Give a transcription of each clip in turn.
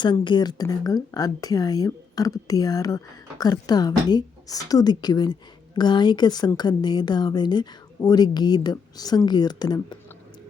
സങ്കീർത്തനങ്ങൾ അധ്യായം അറുപത്തിയാറ്. കർത്താവിനെ സ്തുതിക്കുവൻ. ഗായക സംഘ നേതാവിന് ഒരു ഗീതം സങ്കീർത്തനം.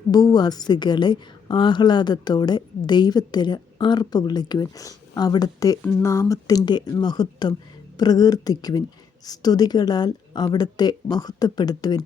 ഭൂവാസികളെ ആഹ്ലാദത്തോടെ ദൈവത്തിന് ആർപ്പ് വിളിക്കുവിൻ. അവിടുത്തെ നാമത്തിന്റെ മഹത്വം പ്രകീർത്തിക്കുവിൻ. സ്തുതികളാൽ അവിടുത്തെ മഹത്വപ്പെടുത്തുവിൻ.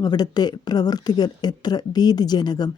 അവിടുത്തെ പ്രവൃത്തികൾ എത്ര ഭീതിജനകം.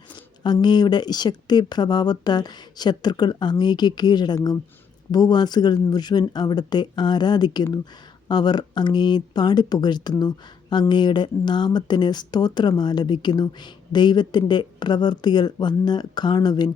അങ്ങയുടെ ശക്തി പ്രഭാവത്താൽ ശത്രുക്കൾ അങ്ങേക്ക് കീഴടങ്ങും. ഭൂവാസികൾ മുഴുവൻ അവിടത്തെ ആരാധിക്കുന്നു. അവർ അങ്ങയെ പാടിപ്പുകഴ്ത്തുന്നു. അങ്ങയുടെ നാമത്തിന് സ്തോത്രമാലപിക്കുന്നു. ദൈവത്തിന്റെ പ്രവൃത്തികൾ വന്ന് കാണുവിൻ.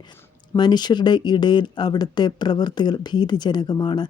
മനുഷ്യരുടെ ഇടയിൽ അവിടുത്തെ പ്രവൃത്തികൾ ഭീതിജനകമാണ്.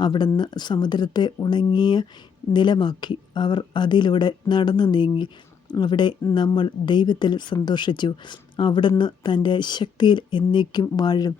അവിടുന്ന് സമുദ്രത്തെ ഉണങ്ങിയ നിലമാക്കി. അവർ അതിലൂടെ നടന്നു നീങ്ങി. അവിടെ നമ്മൾ ദൈവത്തിൽ സന്തോഷിച്ചു. അവിടുന്ന് തന്റെ ശക്തിയിൽ എന്നേക്കും വാഴും.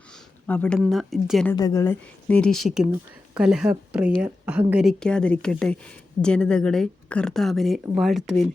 അവിടുന്ന് ജനതകളെ നിരീക്ഷിക്കുന്നു. കലഹപ്രിയർ അഹങ്കരിക്കാതിരിക്കട്ടെ. ജനതകളെ കർത്താവിനെ വാഴ്ത്തുവിൻ.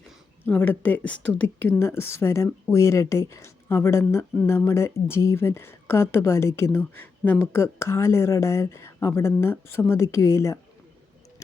അവിടുത്തെ സ്തുതിക്കുന്ന സ്വരം ഉയരട്ടെ. അവിടുന്ന് നമ്മുടെ ജീവൻ കാത്തുപാലിക്കുന്നു. നമുക്ക് കാലിറടാൻ അവിടുന്ന് സമ്മതിക്കുകയില്ല.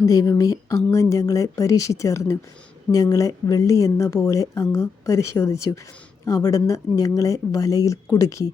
ദൈവമേ അങ്ങ് ഞങ്ങളെ പരീക്ഷിച്ചറിഞ്ഞു. ഞങ്ങളെ വെള്ളി എന്ന പോലെ അങ്ങ് പരിശോധിച്ചു. അവിടുന്ന് ഞങ്ങളെ വലയിൽ കുടുക്കി.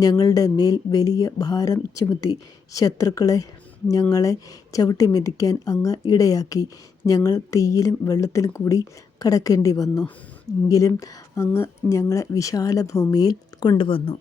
ഞങ്ങളുടെ മേൽ വലിയ ഭാരം ചുമത്തി. ശത്രുക്കളെ ഞങ്ങളെ ചവിട്ടി മെതിക്കാൻ അങ്ങ് ഇടയാക്കി. ഞങ്ങൾ തീയിലും വെള്ളത്തിലും കൂടി കടക്കേണ്ടി വന്നു. എങ്കിലും അങ്ങ് ഞങ്ങളെ വിശാല ഭൂമിയിൽ കൊണ്ടുവന്നു.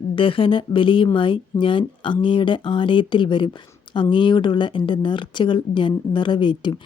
ദഹന ബലിയുമായി ഞാൻ അങ്ങയുടെ ആലയത്തിൽ വരും. അങ്ങയോടുള്ള എന്റെ നേർച്ചകൾ ഞാൻ നിറവേറ്റും.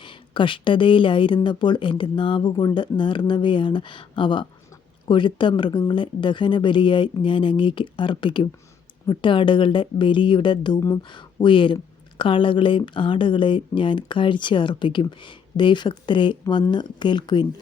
കഷ്ടതയിലായിരുന്നപ്പോൾ എന്റെ നാവുകൊണ്ട് നേർന്നവയാണ് അവ. കൊഴുത്ത മൃഗങ്ങളെ ദഹനബലിയായി ഞാൻ അങ്ങേക്ക് അർപ്പിക്കും. മുട്ടാടുകളുടെ ബലിയുടെ ധൂമം ഉയരും. കാളകളെയും ആടുകളെയും ഞാൻ കാഴ്ച അർപ്പിക്കും. ദൈവഭക്തരെ വന്ന് കേൾക്കുവിൻ.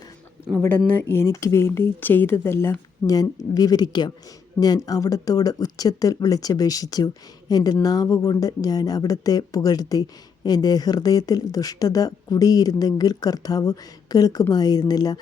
അവിടുന്ന് എനിക്ക് വേണ്ടി ചെയ്തതെല്ലാം ഞാൻ വിവരിക്കാം. ഞാൻ അവിടത്തോട് ഉച്ചത്തിൽ വിളിച്ചപേക്ഷിച്ചു. എന്റെ നാവ് കൊണ്ട് ഞാൻ അവിടുത്തെ പുകഴ്ത്തി. എന്റെ ഹൃദയത്തിൽ ദുഷ്ടത കുടിയിരുന്നെങ്കിൽ കർത്താവ് കേൾക്കുമായിരുന്നില്ല.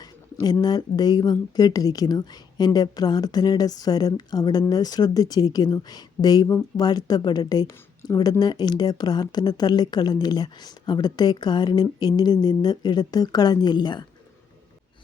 എന്നാൽ ദൈവം കേട്ടിരിക്കുന്നു. എന്റെ പ്രാർത്ഥനയുടെ സ്വരം അവിടുന്ന് ശ്രദ്ധിച്ചിരിക്കുന്നു. ദൈവം വാഴ്ത്തപ്പെടട്ടെ. അവിടുന്ന് എന്റെ പ്രാർത്ഥന തള്ളിക്കളഞ്ഞില്ല. അവിടുത്തെ കാരണം എന്നിൽ നിന്ന് എടുത്ത് കളഞ്ഞില്ല.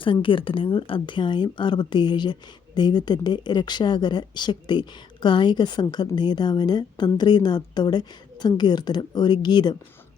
സങ്കീർത്തനങ്ങൾ അധ്യായം അറുപത്തിയേഴ്. ദൈവത്തിന്റെ രക്ഷാകര ശക്തി കായിക സംഘ നേതാവിന് തന്ത്രീനാഥത്തോടെ സങ്കീർത്തനം ഒരു ഗീതം.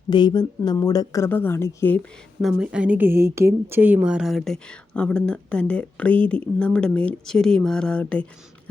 ദൈവം നമ്മുടെ കൃപ കാണിക്കുകയും നമ്മെ അനുഗ്രഹിക്കുകയും ചെയ്യുമാറാകട്ടെ. അവിടുന്ന് തന്റെ പ്രീതി നമ്മുടെ മേൽ ചൊരിയുമാറാകട്ടെ.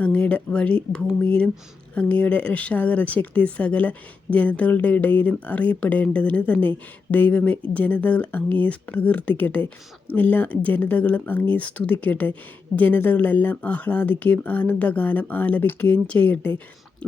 അങ്ങയുടെ വഴി ഭൂമിയിലും അങ്ങയുടെ രക്ഷാകര ശക്തി സകല ജനതകളുടെ ഇടയിലും അറിയപ്പെടേണ്ടതിന് തന്നെ ദൈവമേ ജനതകൾ അങ്ങയെ പ്രകീർത്തിക്കട്ടെ. എല്ലാ ജനതകളും അങ്ങയെ സ്തുതിക്കട്ടെ. ജനതകളെല്ലാം ആഹ്ലാദിക്കുകയും ആനന്ദഗാനം ആലപിക്കുകയും ചെയ്യട്ടെ.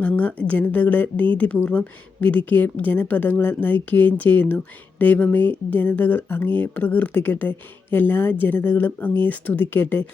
അങ്ങ് ജനതകളെ നീതിപൂർവം വിധിക്കുകയും ജനപദങ്ങളെ നയിക്കുകയും ചെയ്യുന്നു. ദൈവമേ ജനതകൾ അങ്ങയെ പ്രകീർത്തിക്കട്ടെ. എല്ലാ ജനതകളും അങ്ങയെ സ്തുതിക്കട്ടെ.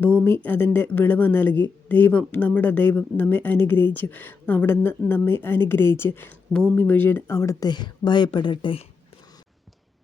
ഭൂമി അതിന്റെ വിളവ് നൽകി. ദൈവം നമ്മുടെ ദൈവം നമ്മെ അനുഗ്രഹിച്ചു. അവിടുന്ന് നമ്മെ അനുഗ്രഹിച്ച് ഭൂമി മുഴുവൻ അവിടുത്തെ ഭയപ്പെടട്ടെ.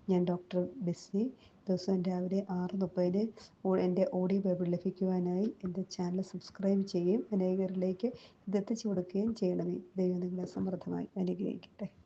ഞാൻ ഡോക്ടർ ബെസ്സി ദിവസവും രാവിലെ ആറ് മുപ്പതിന് എന്റെ ഓഡിയോ ബൈബിൾ ലഭിക്കുവാനായി എന്റെ ചാനൽ സബ്സ്ക്രൈബ് ചെയ്യുകയും അനേകരിലേക്ക് ഇതെത്തിച്ചു കൊടുക്കുകയും ചെയ്യണമേ. ദൈവം നിങ്ങളെ സമൃദ്ധമായി അനുഗ്രഹിക്കട്ടെ.